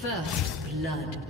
First blood.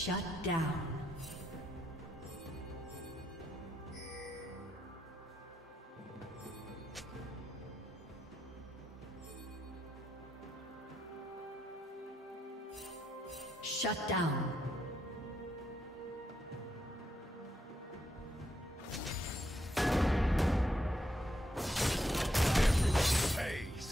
Shut down.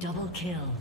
Double kill.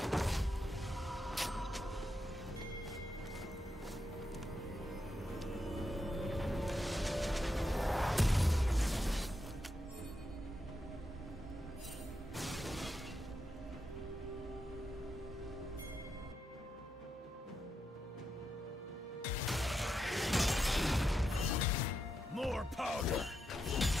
Been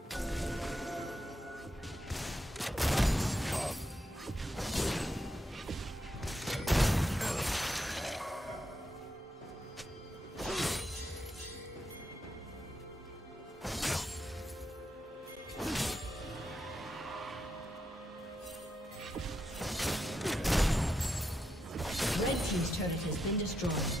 destroyed.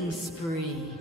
Killing spree.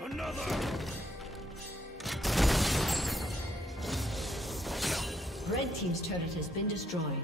Another! Red Team's turret has been destroyed.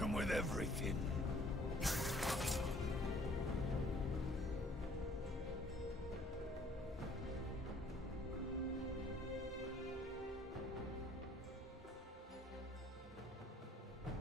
Him with everything.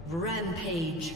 Rampage.